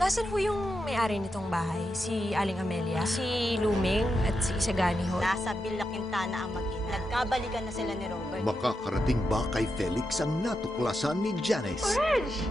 Nasaan ho yung may-ari nitong bahay? Si Aling Amelia? Si Luming at si Isagani ho? Nasa Villa Quintana ang mag-ina. Nagkabalikan na sila ni Robert. Makakarating ba kay Felix ang natuklasan ni Janice?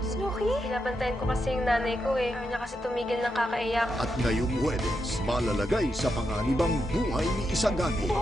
Snooki? Pinabantayan ko kasi yung nanay ko eh. Ayaw niya kasi tumigil ng kakaiyak. At ngayong Huwebes, malalagay sa panganibang buhay ni Isagani.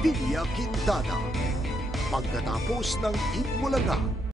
Villa Quintana. Pagkatapos ng Itbulaga,